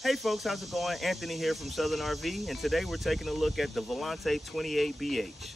Hey folks, how's it going? Anthony here from Southern RV, and today we're taking a look at the Volante 28BH.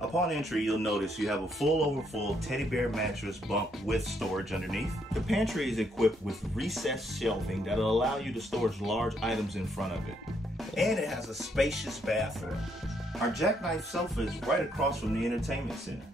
Upon entry, you'll notice you have a full overfull teddy bear mattress bunk with storage underneath. The pantry is equipped with recessed shelving that'll allow you to store large items in front of it. And it has a spacious bathroom. Our jackknife sofa is right across from the entertainment center.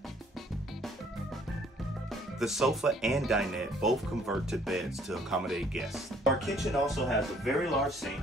The sofa and dinette both convert to beds to accommodate guests. Our kitchen also has a very large sink,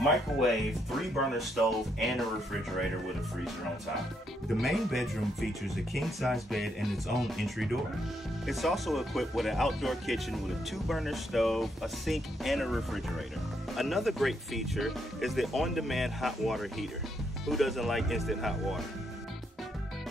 microwave, three burner stove, and a refrigerator with a freezer on top. The main bedroom features a king size bed and its own entry door. It's also equipped with an outdoor kitchen with a two burner stove, a sink, and a refrigerator. Another great feature is the on-demand hot water heater. Who doesn't like instant hot water?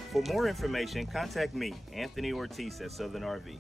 For more information, contact me, Anthony Ortiz at Southern RV.